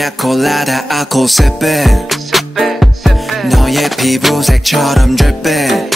냐 콜라다 아코 세배 너의 피부색처럼 drip해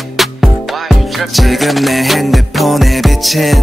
지금 내 핸드폰에 비친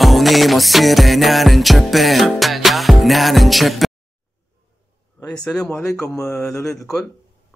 오 네 모습에 나는 trippin 나는 trippin أي السلام عليكم آه، الأولاد الكل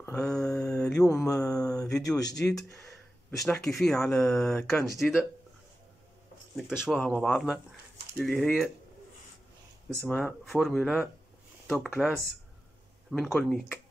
آه، اليوم آه، فيديو جديد باش نحكي فيه على كان جديدة نكتشفوها مع بعضنا اللي هي اسمها فورمولا توب كلاس من Colmic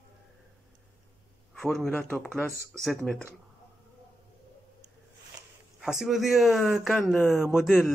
Formula Top Class 7 متر حسيلو ذي كان موديل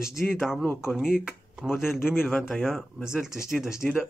جديد عملوه Colmic موديل 2021 مازالت جديدة جديدة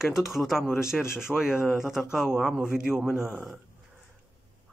كان تدخلوا تعملوا recherche شوية تلقاو عملوا فيديو منها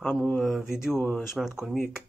عملوا فيديو جماعة كولميك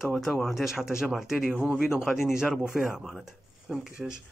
توا توا عندهاش حتى جمع التالي هما بيدهم قاعدين يجربوا فيها معناتها فهمت كيفاش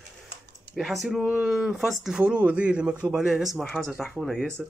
يحسلوا فصل الفروع ذي اللي مكتوب عليها اسمها حاجة تحفونها ياسر.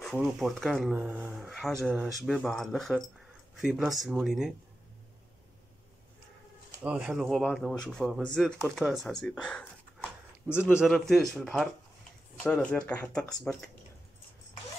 فروع بورتكال آه، حاجة شبابة على الآخر في بلاصة الموليني. آه نحلو مع بعضنا ونشوفها مازال قرطاس حسيت مازال ما جربتهاش في البحر. إن شاء الله يركح الطقس برك.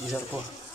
نجربوها.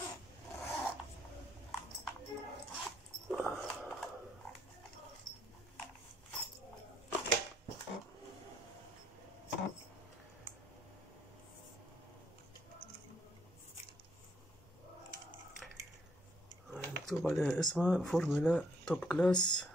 مكتوب عليها اسمها Formula Top Class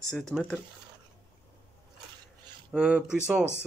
7 متر. puissance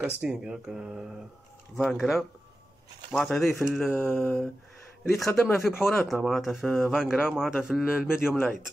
casting هكا 20 غرام معناتها هذه في ال- اللي تخدمنا في بحوراتنا معناتها في 20 غرام معناتها في ال medium light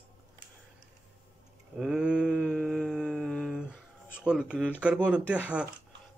اش نقول لك الكربون نتاعها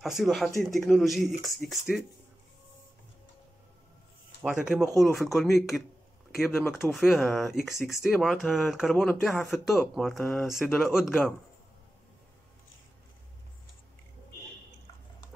حسيلو حاطين تكنولوجي إكس إكس تي معناتها كيما نقولوا في ال Colmic كي- يبدا مكتوب فيها إكس إكس تي معناتها الكربون نتاعها في ال top معناتها c'est de la haute gamme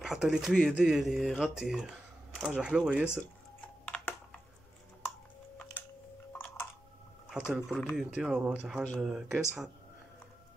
حتى الكوي دي اللي يغطي حاجة حلوة ياسر. حتى ال produit نتاعو معناتها حاجة كاسحة.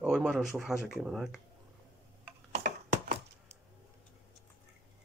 أول مرة نشوف حاجة كيما هاك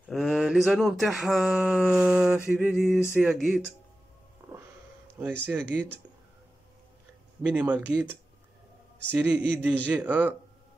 آه les anneaux نتاعها في بالي سيا Seaguide minimal guide série اي دي جي ان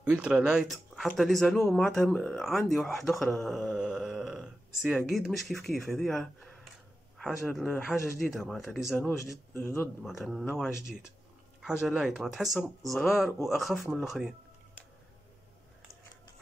ultra light حتى les anneaux معناتها عندي واحدة أخرى. آه، Seaguide مش كيف كيف. هذه حاجة حاجة جديدة معناتها. les anneaux جدد معناتها نوع جديد. حاجة light معناتها. تحسهم صغار وأخف من الآخرين.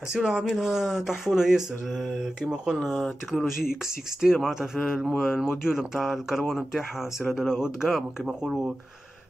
حسيلو عاملينها تحفونة ياسر. آه، كيما قلنا تكنولوجي إكس إكس تي معناتها في الم- ال module نتاع الكربون نتاعها sera de la haute gamme كيما نقولوا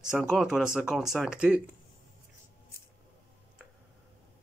50 ولا 55 تي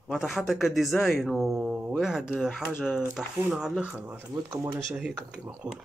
معناتها حتى كديزاين وواحد حاجة تحفونة على الآخر معناتها نودكم ولا نشاهيكم كيما نقولوا.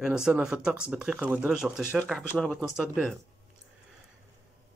أنا استنى في الطقس بدقيقة والدرجة وقت الشركة باش نهبط نصطاد بها.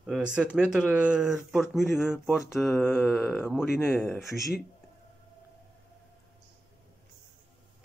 آه، 7 متر آه، البورت ميلي البورت آه، موليني فوجي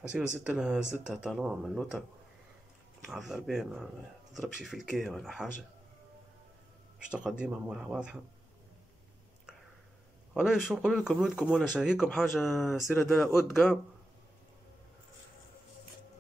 حسيبها زدت لها زدتها طالون من لوطا على الضربين ما تضربش في ال quai ولا حاجة. باش تقديمها أمورها واضحة. والله شو نقول لكم؟ نودكم ولا شاهيكم حاجة. sera de la haute gamme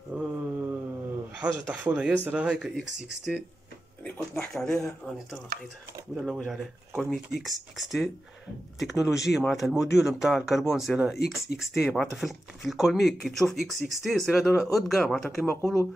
أه، حاجة تحفونة ياسر هايك إكس إكس تي. اللي كنت نحكي عليها راني توا لقيتها ولا نلوج عليها. كولميك إكس إكس تي تكنولوجيا معناتها ال module نتاع الكربون سيرا إكس إكس تي معناتها في, ال- في ال Colmic كي تشوف إكس إكس تي سيرا دا اوت جام معناتها كيما نقولوا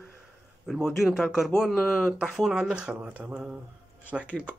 ال module نتاع الكربون آه، تحفون على الأخر. معناتها ما باش نحكي لكم.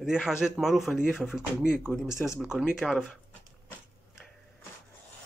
هذه حاجات معروفة اللي يفهم في ال Colmic واللي مستانس بال Colmic يعرفها.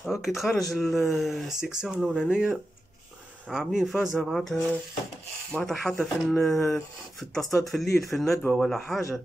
OK تخرج ال- section الأولانية. عاملين فازها معناتها معناتها حتى في في التصطاد في الليل في الندوة ولا حاجة.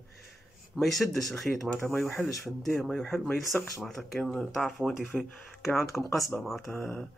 ما يشدش الخيط معناتها ما يحلش في النداء ما يحل ما يلصقش معناتها. كان تعرفوا انت في كان عندكم قصبة معناتها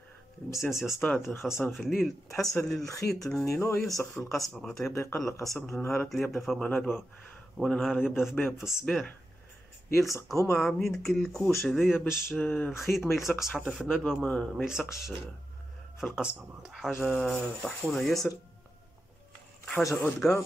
المستانس يصطاد خاصة في الليل تحس اللي الخيط النينو يلصق في القصبة معناتها يبدأ يقلق خاصة في النهارات اللي يبدأ فما ندوة ولا نهار يبدأ ذباب في الصباح يلصق. هما عاملين كل كوش هذيا باش الخيط ما يلصقش حتى في الندوة ما, ما يلصقش في القصبة معناتها. حاجة تحفونة ياسر حاجة أود جام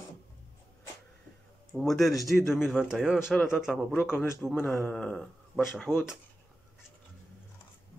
وموديل جديد 2021 إن شاء الله تطلع مبروكة ونجدوا منها برشا حوت.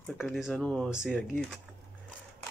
هكا les anneaux Seaguide.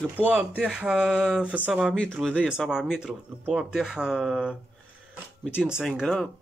ال poids نتاعها في السبعة متر وهذيا سبعة متر. البوا نتاعها ميتين وتسعين جرام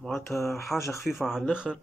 معناتها حاجة خفيفة على الآخر.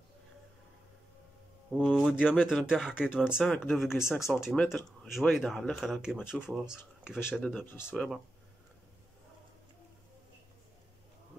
وال diamètre نتاعها كيت 25 2.5 سنتيمتر جويدة على الآخر كيما تشوفوا كيفاش شددها بالصوابع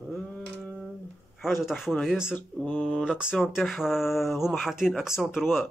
أه، حاجة تحفونة ياسر. والأكسيون نتاعها هما حاطين action trois.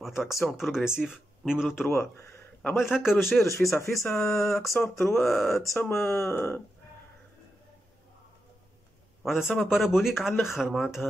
معناتها action progressive numéro trois. عملت هكا recherche فيسع فيسع action trois تسمى معناتها تسمى parabolique على الأخر معناتها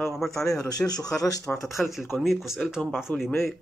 هاو عملت عليها recherche وخرجت معناتها دخلت لل Colmic وسألتهم بعثوا لي mail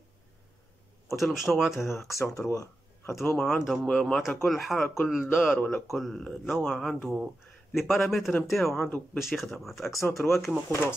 قلت لهم شنو معناتها action trois خاطر هما عندهم معناتها كل حاجة كل دار ولا كل نوع عنده les paramètres نتاعو عنده باش يخدم معناتها action trois كيما نقولو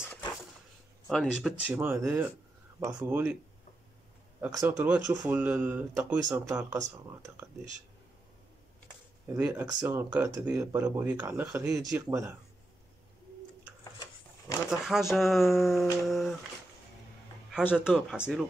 راني جبت schéma هذايا بعثوهولي. action trois تشوفوا التقويسة نتاع القصبة معناتها قداش هذه action quatre هذه parabolique على الآخر هي تجي قبلها. معناتها حاجة حاجة top حسيلو.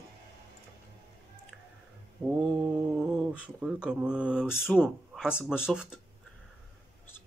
و شو نقول لكم السوم حسب ما شفت.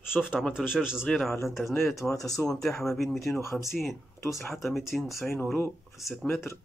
شفت عملت recherche صغيرة على الإنترنت معناتها السوم نتاعها ما بين ميتين وخمسين توصل حتى ميتين وتسعين اورو في الست متر.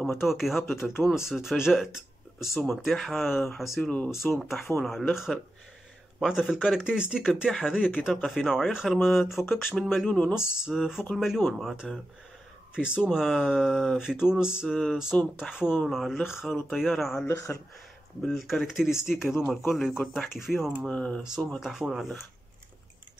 أما توا كي هبطت لتونس تفاجأت بالسوم نتاعها حسيلو سوم تحفون على الآخر. معناتها في ال caractéristiques نتاعها هذيا كي تلقى في نوع آخر ما تفككش من مليون ونص فوق المليون معناتها. في سومها في تونس سوم تحفون على الأخر وطيارة على الأخر. بال caractéristiques هذوما الكل اللي كنت نحكي فيهم سومها تحفون على الأخر.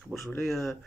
برجولية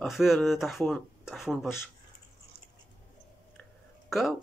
affaire تحفون تحفون برشا. كاو.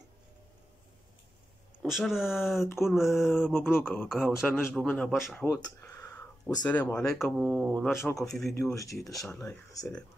ان شاء الله تكون مبروكة. وكا إن شاء الله نجبوا منها برشا حوت. والسلام عليكم ونرجع لكم في فيديو جديد إن شاء الله. سلام.